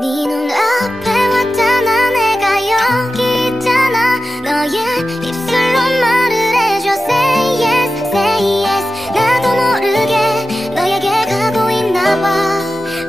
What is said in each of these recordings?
네 눈앞에 왔잖아. 내가 여기 있잖아. 너의 입술로 말을 해줘. Say yes, say yes. 나도 모르게 너에게 가고 있나 봐.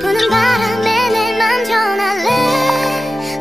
부는 바람에 내 맘 전할래?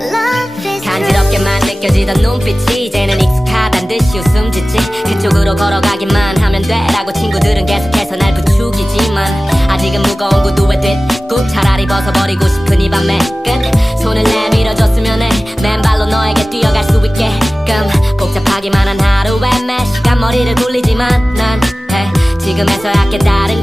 Love is 간지럽게만 느껴지던 눈빛이 이제는 익숙하단 듯이 웃음 짓지. 그쪽으로 걸어가기만 하면 돼라고 친구들은 계속해서 날 부추기지만 아직은 무거운 구두에 뒷 굽 차라리 벗어버리고 싶은 이 밤의 끝 손을 내밀어줬으면 해 맨발로 너에게 뛰어갈 수 있게끔 복잡하기만 한 하루에 매 시간 머리를 굴리지만 난 해. 지금에서야 깨달은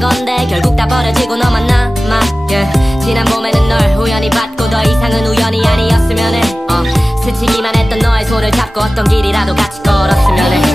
건데 결국 다 버려지고 너만 남아 yeah. 지난 봄에는 널 우연히 봤고 더 이상은 우연이 아니었으면 해 어. 스치기만 했던 너의 손을 잡고 어떤 길이라도 같이 걸었으면 해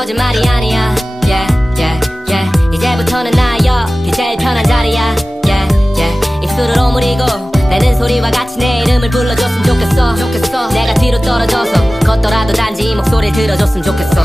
거짓말이 아니야. Yeah yeah yeah. 이제부터는 나 여기 제일 편한 자리야. Yeah yeah. 입술을 오므리고 내는 소리와 같이 내 이름을 불러줬으면 좋겠어. 좋겠어. 내가 뒤로 떨어져서 걷더라도 단지 이 목소리를 들어줬으면 좋겠어